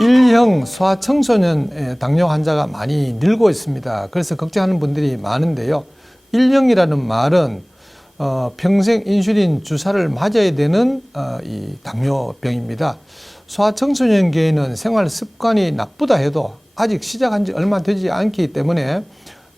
일령 소아청소년 당뇨 환자가 많이 늘고 있습니다. 그래서 걱정하는 분들이 많은데요. 일령이라는 말은 어, 평생 인슐린 주사를 맞아야 되는 어, 이 당뇨병입니다. 소아청소년계에는 생활 습관이 나쁘다 해도 아직 시작한 지 얼마 되지 않기 때문에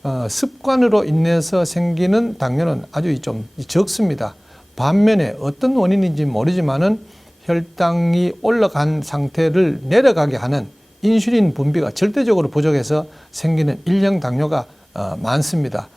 어, 습관으로 인해서 생기는 당뇨는 아주 좀 적습니다. 반면에 어떤 원인인지 모르지만은 혈당이 올라간 상태를 내려가게 하는 인슐린 분비가 절대적으로 부족해서 생기는 일형 당뇨가 어, 많습니다.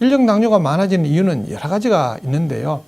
일형 당뇨가 많아지는 이유는 여러 가지가 있는데요.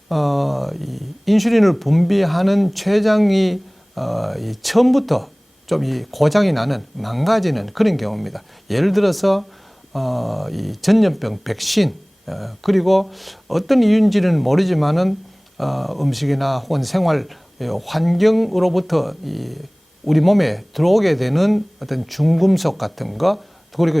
어, 이 인슐린을 분비하는 췌장이 어, 이 처음부터 좀 이 고장이 나는 망가지는 그런 경우입니다. 예를 들어서 어, 이 전염병 백신 어, 그리고 어떤 이유인지는 모르지만은 어, 음식이나 혹은 생활 어, 환경으로부터 이 우리 몸에 들어오게 되는 어떤 중금속 같은 거 그리고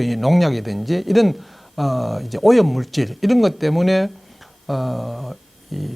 이 농약이든지 이런 어, 이제 오염 물질 이런 것 때문에 어, 이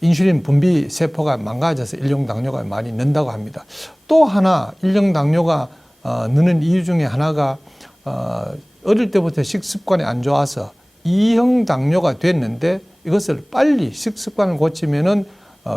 인슐린 분비 세포가 망가져서 일용 당뇨가 많이 는다고 합니다. 또 하나 일용 당뇨가 어, 느는 이유 중에 하나가 어, 어릴 때부터 식습관이 안 좋아서 이형 당뇨가 됐는데 이것을 빨리 식습관을 고치면은 어,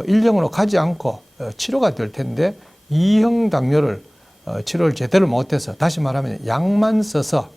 일형으로 가지 않고 어, 치료가 될 텐데 이형 당뇨를 어, 치료를 제대로 못해서 다시 말하면 약만 써서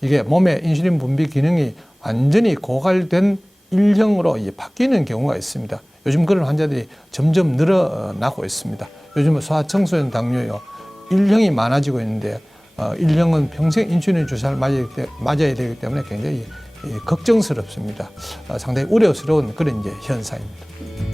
이게 몸의 인슐린 분비 기능이 완전히 고갈된 일형으로 바뀌는 경우가 있습니다. 요즘 그런 환자들이 점점 늘어나고 있습니다. 요즘은 소아청소년 당뇨요 일형이 많아지고 있는데 어, 일형은 평생 인슐린 주사를 맞아야, 되기 때문에 굉장히 이, 걱정스럽습니다. 어, 상당히 우려스러운 그런 이제 현상입니다.